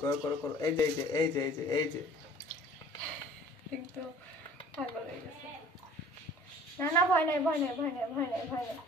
করো করো করো। এই যে এই যে এই যে এই যে এই যে। একদম পাগল হয়ে গেছে। না না, ভয় নাই ভয় নাই ভয় নাই ভয় নাই ভয় নাই।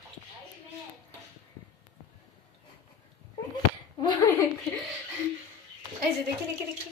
এই যে দেখি দেখি দেখি।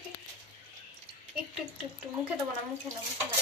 একটু একটু একটু, মুখে দেবো না, মুখে না মুখে না।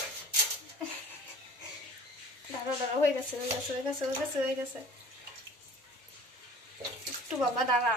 দাঁড়া দাঁড়া হয়ে গেছে হয়ে গেছে হয়ে গেছে হয়ে গেছে হয়ে গেছে। একটু বাবা, দাঁড়া।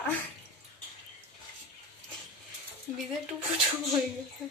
বিদে টুকু টুকু হয়ে গেছে।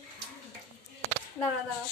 দাঁড়া দাঁড়া।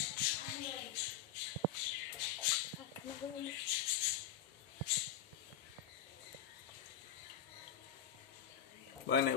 ভয় নেই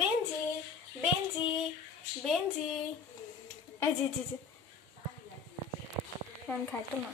বেঞ্জি বেঞ্জি বেঞ্জি এই জি জি তো না।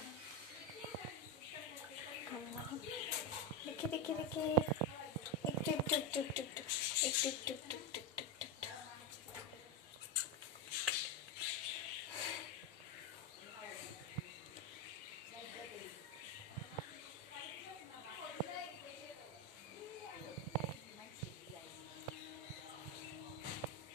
দেখি দেখি দেখি। একটু একটু একটু একটু একটু একটু একটু।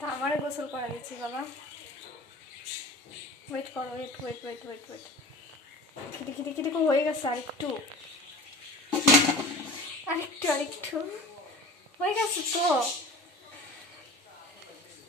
তা আমারে গোসল করা গেছি বাবা। ওয়েট করো wait wait wait wait wait খিটি খিটি খিটি হয়ে গেছে আরেকটু। আরেকটু আরেকটু। হয়ে গেছে তো।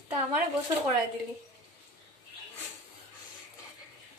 তা আমারে গোসল করাই দিলি।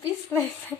পিস লাগছে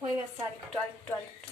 হয়ে গেছে আরেকটু আরেকটু আরেকটু।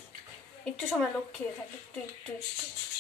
একটু সময় লক্ষ্যে থাকে, একটু একটু একটু।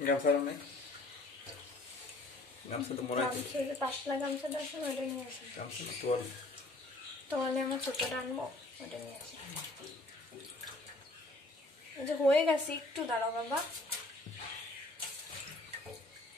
গামছা নাই? গামছা তো মনে হয় গামছা যে পাতলা গামছাটা আছে না, ওটা নিয়ে আসি। গামছা তোয়াল তাহলে আমার ছোটটা আনব ওটা নিয়ে আসি। এই যে হয়ে গেছে একটু দাঁড়াও বাবা।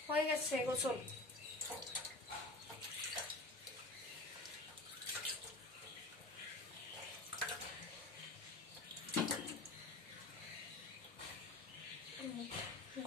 হয়ে গেছে গোসল।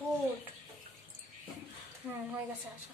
গুড হুম হয়ে গেছে আসো।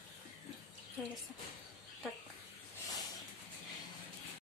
হয়ে গেছে।